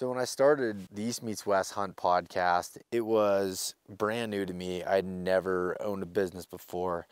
So when I started the East Meets West Hunt podcast, it was brand new to me. I'd never owned a business before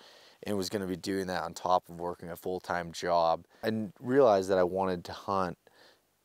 and was going to be doing that on top of working a full-time job. I realized that I wanted to hunt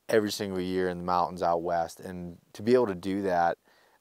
every single year in the mountains out west and to be able to do that,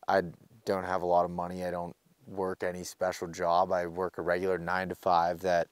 I don't have a lot of money. I don't work any special job. I work a regular 9 to 5 that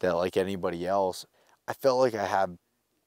that like anybody else. I felt like I had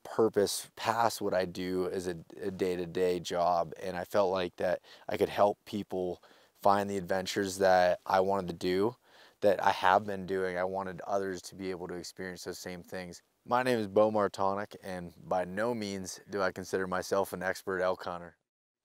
purpose past what I do as a, a day-to-day job and I felt like that I could help people find the adventures that I wanted to do that I have been doing. I wanted others to be able to experience those same things. My name is Beau Martonik and by no means do I consider myself an expert elk hunter,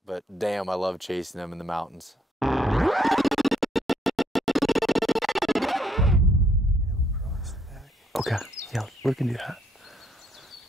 but damn I love chasing them in the mountains. Okay, yeah, we can do that.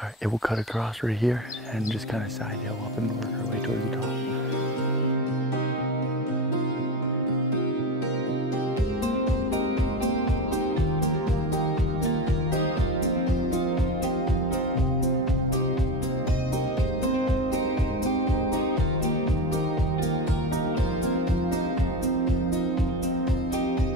All right, it will cut across right here and just kind of side hill up and work our way towards the top.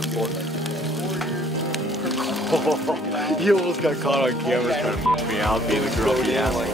you almost got caught on camera trying to put me out being a grumpy asshole.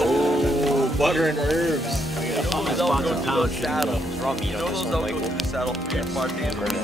oh, butter and herbs. Don't go to the saddle. Raw meat on this one, Michael. Go to the saddle. Yeah, far damn. Where'd you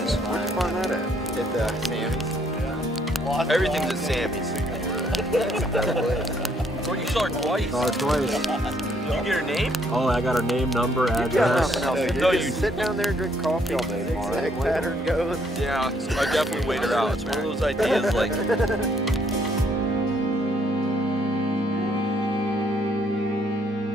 find that at? At the Sammy's? Yeah. Everything's at Sammy's. Gordon, you saw her twice. Saw her twice. Did you get her name? Oh, I got her name, number, address. No, No, you- sit down there and drink coffee all day. Zigzag pattern goes. Yeah, I definitely wait waited out. It's one of those ideas like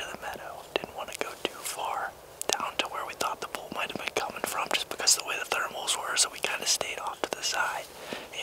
edge of the meadow. Didn't want to go too far down to where we thought the bull might have been coming from, just because of the way the thermals were. So we kind of stayed off to the side,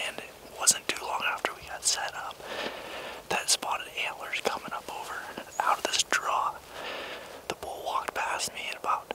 and it wasn't too long after we got set up that spotted antlers coming up over out of this draw. The bull walked past me at about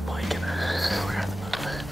We got a spike. We're gonna have.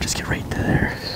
Just get right to there.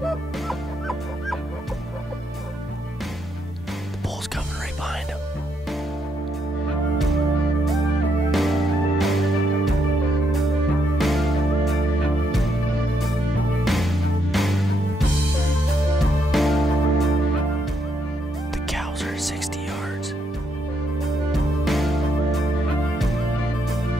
The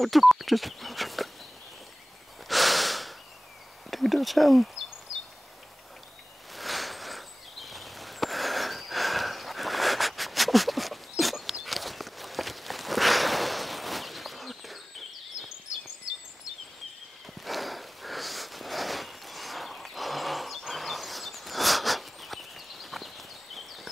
what the f just Dude, that's hell.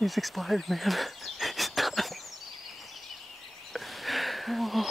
He's expired, man. I'm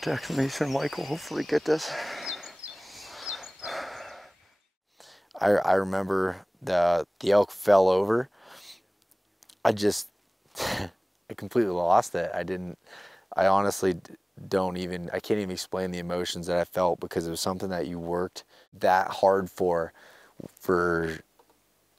text Mason Michael, hopefully get this. I, I remember the the elk fell over. I just I completely lost it. I didn't I honestly don't even I can't even explain the emotions that I felt because it was something that you worked that hard for for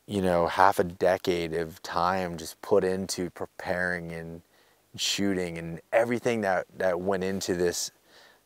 you know half a decade of time just put into preparing and shooting and everything that that went into this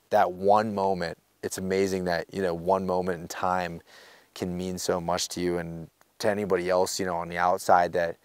that one moment. It's amazing that you know one moment in time can mean so much to you and to anybody else you know on the outside that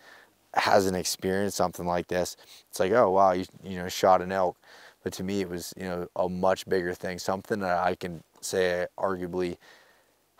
hasn't experienced something like this. It's like oh wow you you know shot an elk. But to me it was you know a much bigger thing something that i can say arguably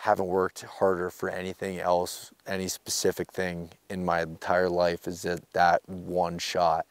haven't worked harder for anything else any specific thing in my entire life is that that one shot.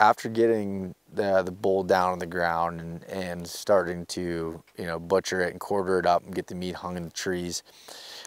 After getting the the bull down on the ground and and starting to you know butcher it and quarter it up and get the meat hung in the trees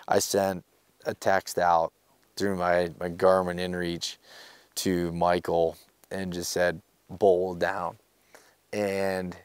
i sent a text out through my my garmin inreach to michael and just said bull down. And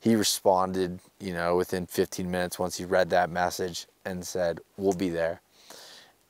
he responded, you know, within 15 minutes once he read that message and said, "We'll be there."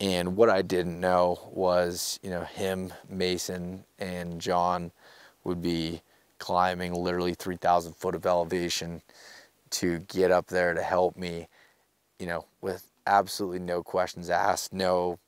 And what I didn't know was, you know, him, Mason, and John would be climbing literally 3,000 foot of elevation to get up there to help me, you know, with absolutely no questions asked, no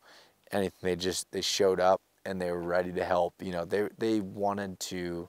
anything. They just they showed up and they were ready to help. You know, they they wanted to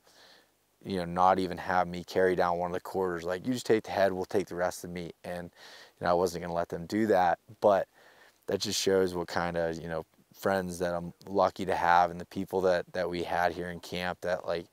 you know, not even have me carry down one of the quarters. Like, you just take the head, we'll take the rest of the meat. And, you know, I wasn't going to let them do that. But that just shows what kind of, you know, friends that I'm lucky to have and the people that, that we had here in camp that, like,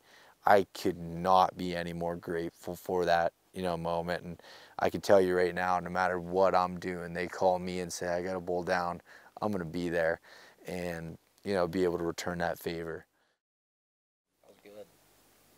I could not be any more grateful for that, you know, moment. And I can tell you right now, no matter what I'm doing, they call me and say, I got to bull down. I'm going to be there and, you know, be able to return that favor.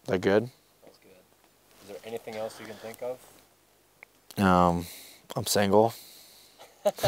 That good? That's good. Is there anything else you can think of? Um, I'm single. Talk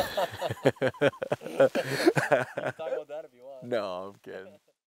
about that if you want. No, I'm kidding.